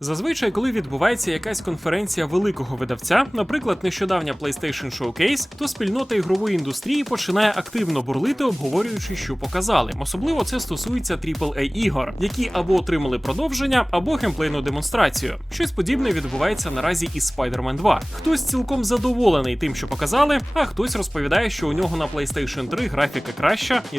Зазвичай, коли відбувається якась конференція великого видавця, наприклад, нещодавня PlayStation Showcase, то спільнота ігрової індустрії починає активно бурлити, обговорюючи, що показали. Особливо це стосується AAA ігор, які або отримали продовження, або геймплейну демонстрацію. Щось подібне відбувається наразі із Spider-Man 2. Хтось цілком задоволений тим, що показали, а хтось розповідає, що у нього на PlayStation 3 графіка краща і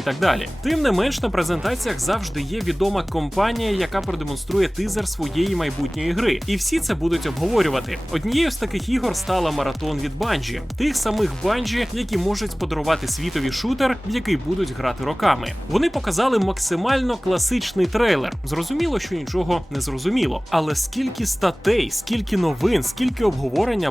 так далі. Тим не менш, на презентаціях завжди є відома компанія, яка продемонструє тизер своєї майбутньої гри, і всі це будуть обговорювати. Однією з таких ігор стала маратон від Bungie. тих самих Bungie, які можуть подарувати світові шутер, в який будуть грати роками. Вони показали максимально класичний трейлер. Зрозуміло, що нічого не зрозуміло. Але скільки статей, скільки новин, скільки обговорення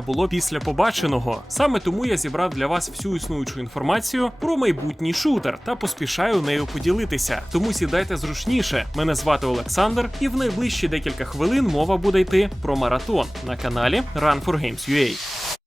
було після побаченого. Саме тому я зібрав для вас всю існуючу інформацію про майбутній шутер та поспішаю нею поділитися. Тому сідайте зручніше. Мене звати Олександр, і в найближчі декілька хвилин мова буде йти про маратон на каналі Run for Games UA.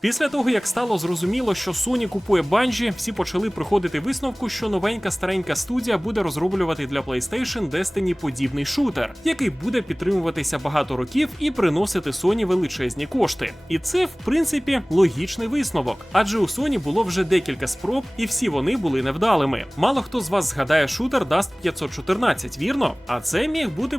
Після того, як стало зрозуміло, що Sony купує Bungie, всі почали приходити висновку, що новенька старенька студія буде розроблювати для PlayStation Destiny подібний шутер, який буде підтримуватися багато років і приносити Sony величезні кошти. І це, в принципі, логічний висновок, адже у Sony було вже декілька спроб, і всі вони були невдалими. Мало хто з вас згадає шутер Dust 514, вірно? А це міг бути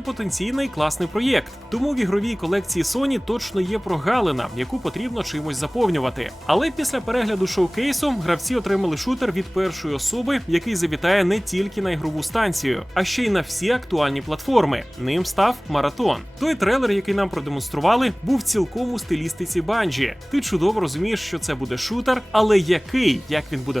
потенційний класний проєкт. Тому в ігровій колекції Sony точно є прогалина, яку потрібно чимось заповнювати. Але після перегляду шоукейсу гравці отримали шутер від першої особи, який завітає не тільки на ігрову станцію, а ще й на всі актуальні платформи. Ним став маратон. Той трейлер, який нам продемонстрували, був цілком у стилістиці Bungie. Ти чудово розумієш, що це буде шутер, але який, як він буде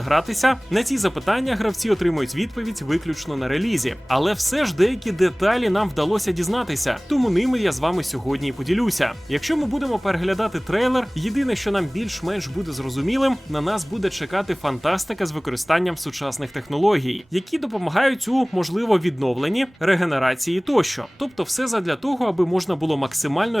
гратися? На ці запитання гравці отримують відповідь виключно на релізі. Але все ж деякі деталі нам вдалося дізнатися, тому ними я з вами сьогодні і поділюся. Якщо ми будемо переглядати трейлер, єдине, що нам більш-менш буде зрозумілим, на нас буде чекати фантастика з використанням сучасних технологій, які допомагають у можливо відновленні, регенерації тощо. Тобто, все задля того, аби можна було максимально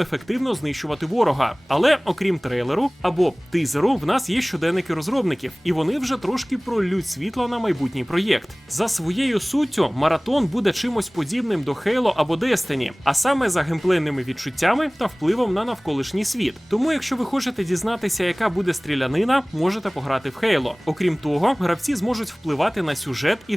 ефективно знищувати ворога. Але окрім трейлеру або тизеру, в нас є щоденники розробників, і вони вже трошки пролють світло на майбутній проєкт. За своєю суттю, маратон буде чимось подібним до Halo або Destiny, а саме за геймплейними відчуттями та впливом на навколишній світ. Тому, якщо ви хочете дізнатися, яка буде стрілянина, можете пограти в Halo. Окрім того, гравці зможуть впливати на сюжет і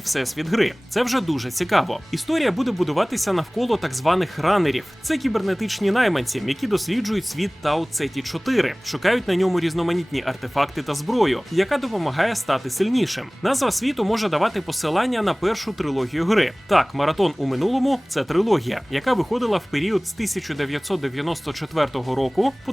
всесвіт гри. Це вже дуже цікаво. Історія буде будуватися навколо так званих ранерів. Це кібернетичні найманці, які досліджують світ Тау Цеті 4, шукають на ньому різноманітні артефакти та зброю, яка допомагає стати сильнішим. Назва світу може давати посилання на першу трилогію гри. Так, маратон у минулому це трилогія, яка виходила в період з 1994 року по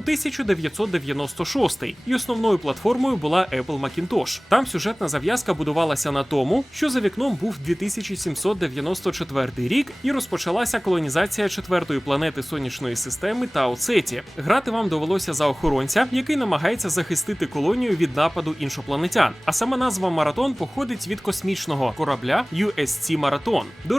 1996 і основною платформою була Apple Macintosh. Там сюжетна зав'язка будувалася на тому, що за вікном був 2794 рік, і розпочалася колонізація четвертої планети сонячної системи Тау Цеті. Грати вам довелося за охоронця, який намагається захистити колонію від нападу іншопланетян. А сама назва маратон походить від космічного корабля USC Маратон. До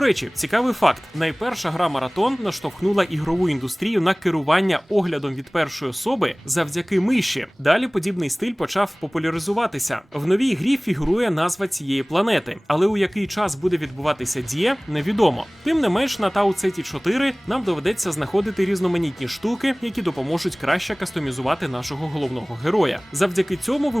речі, цікавий факт: найперша гра маратон наштовхнула ігрову індустрію на керування оглядом від першої особи завдяки миші. Далі подібний стиль почав популяризуватися. В новій грі фігурує назва цієї планети, але у який час буде відбуватися дія, невідомо. Тим не менш, на Tau Ceti 4 нам доведеться знаходити різноманітні штуки, які допоможуть краще кастомізувати нашого головного героя. Завдяки цьому ви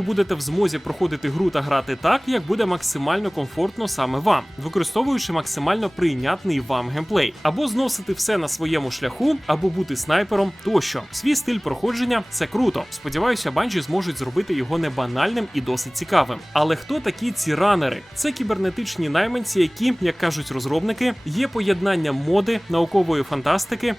будете в змозі проходити гру та грати так, як буде максимально комфортно саме вам, використовуючи максимально прийнятний вам геймплей, або зносити все на своєму шляху, або бути снайпером тощо. Свій стиль проходження це круто. Сподіваюся, Bungie зможуть зробити його не банальним і досить цікавим. Але хто такі ці ранери? Це кібернетичні найманці, які, як кажуть розробники, є поєднанням моди, наукової фантастики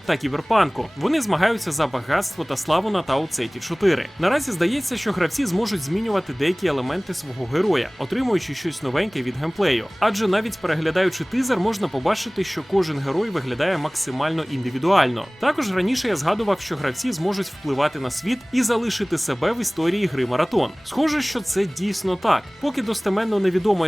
та кіберпанку. Вони змагаються за багатство та славу на Ceti 4. Наразі здається, що гравці зможуть змінювати деякі елементи свого героя, отримуючи щось новеньке від геймплею. Адже навіть переглядаючи тизер, можна побачити, що кожен герой виглядає максимально індивідуально. Також раніше я згадував, що гравці зможуть впливати на світ і залишити себе в історії гри маратон. Схоже, що це дійсно так. Поки достеменно невідомо,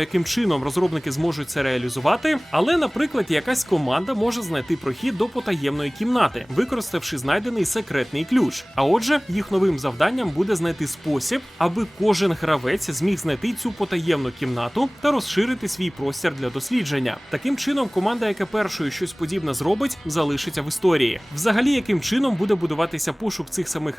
яким чином розробники зможуть це реалізувати, але, наприклад, якась команда може знайти прохід до потаємної кімнати, використавши знайдений секретний ключ. А отже, їх новим завданням буде знайти спосіб, аби кожен гравець зміг знайти цю потаємну кімнату та розширити свій простір для дослідження. Таким чином, команда, яка першою щось подібне зробить, залишиться в історії. Взагалі, яким чином буде будуватися пошук цих самих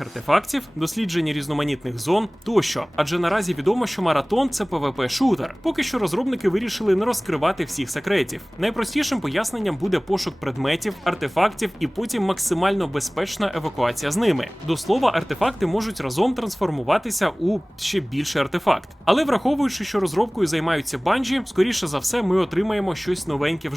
артефактів, дослідження різноманітних зон тощо. Адже наразі відомо, що маратон це pvp шутер. Поки що розробники вирішили не розкривати всіх секретів. Найпростішим поясненням буде пошук предметів, артефактів і потім максимально безпечна евакуація з ними. До слова, артефакти можуть разом трансформуватися у ще більший артефакт. Але враховуючи, що розробкою займаються банджі, скоріше за все, ми отримаємо щось новеньке в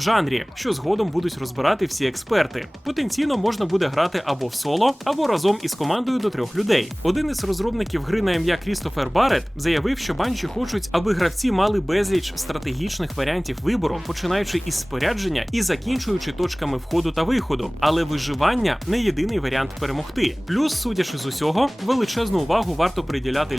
жанрі, що згодом будуть розбирати всі експерти. Потенційно можна буде грати або в соло, або разом із командою до трьох людей. Один із розробників гри на ім'я Крістофер Барет заявив, що банчі хочуть, аби гравці мали безліч стратегічних варіантів вибору, починаючи із спорядження і закінчуючи точками входу та виходу. Але виживання не єдиний варіант перемогти. Плюс, судячи з усього, величезну увагу варто приділяти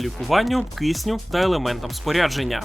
лікуванню, кисню та елементам спорядження.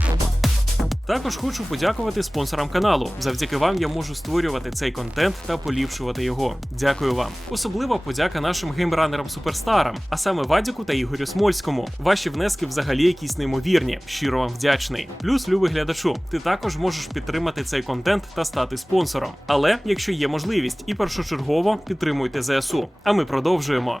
Також хочу подякувати спонсорам каналу. Завдяки вам я можу створювати цей контент та поліпшувати його. Дякую вам. Особлива подяка нашим геймранерам суперстарам, а саме Вадіку та Ігорю Смольському. Ваші внески взагалі якісь неймовірні. Щиро вам вдячний. Плюс, любий глядачу, ти також можеш підтримати цей контент та стати спонсором. Але якщо є можливість, і першочергово підтримуйте ЗСУ. А ми продовжуємо.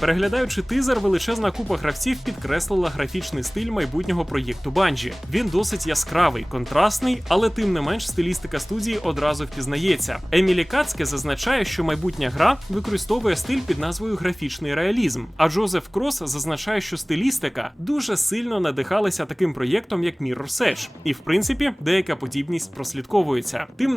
Переглядаючи тизер, величезна купа гравців підкреслила графічний стиль майбутнього проєкту Bungie. Він досить яскравий, контрастний, але тим не менш стилістика студії одразу впізнається. Емілі Кацке зазначає, що майбутня гра використовує стиль під назвою графічний реалізм. А Джозеф Крос зазначає, що стилістика дуже сильно надихалася таким проєктом, як Mirror's Edge. І в принципі, деяка подібність прослідковується. Тим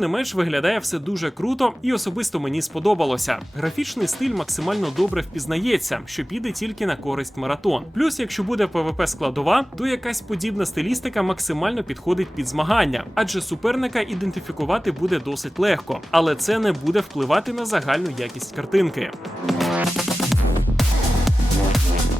не менш, виглядає все дуже круто, і особисто мені сподобалося. Графічний стиль максимально добре впізнається що піде тільки на користь маратон. Плюс, якщо буде ПВП складова, то якась подібна стилістика максимально підходить під змагання, адже суперника ідентифікувати буде досить легко, але це не буде впливати на загальну якість картинки.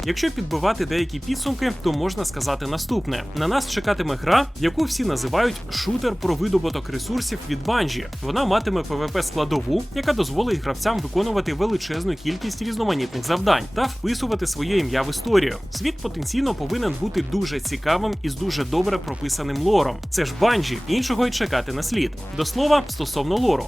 Якщо підбивати деякі підсумки, то можна сказати наступне: на нас чекатиме гра, яку всі називають шутер про видобуток ресурсів від банжі. Вона матиме PvP складову, яка дозволить гравцям виконувати величезну кількість різноманітних завдань та вписувати своє ім'я в історію. Світ потенційно повинен бути дуже цікавим і з дуже добре прописаним лором. Це ж банжі, іншого й чекати на слід. До слова, стосовно лору,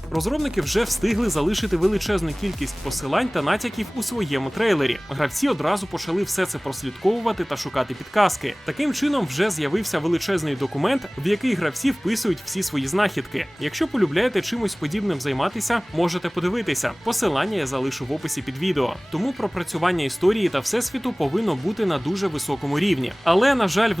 розробники вже встигли залишити величезну кількість посилань та натяків у своєму трейлері. Гравці одразу почали все це прослідковувати та шукати підказки. Таким чином вже з'явився величезний документ, в який гравці вписують всі свої знахідки. Якщо полюбляєте чимось подібним займатися, можете подивитися. Посилання я залишу в описі під відео. Тому пропрацювання історії та всесвіту повинно бути на дуже високому рівні. Але на жаль, в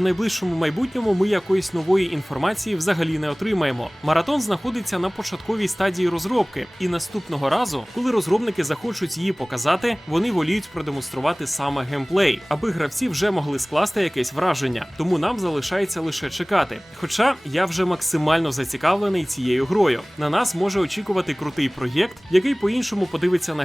найближчому майбутньому ми якоїсь нової інформації взагалі не отримаємо. Маратон знаходиться на початковій стадії розробки, і наступного разу, коли розробники захочуть її показати, вони воліють продемонструвати саме геймплей геймплей, аби гравці вже могли скласти якесь враження. Тому нам залишається лише чекати. Хоча я вже максимально зацікавлений цією грою. На нас може очікувати крутий проєкт, який по-іншому подивиться на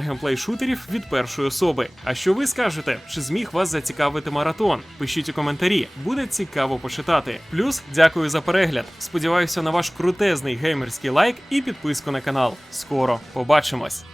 геймплей шутерів від першої особи. А що ви скажете? Чи зміг вас зацікавити маратон? Пишіть у коментарі, буде цікаво почитати. Плюс дякую за перегляд. Сподіваюся на ваш крутезний геймерський лайк і підписку на канал. Скоро побачимось!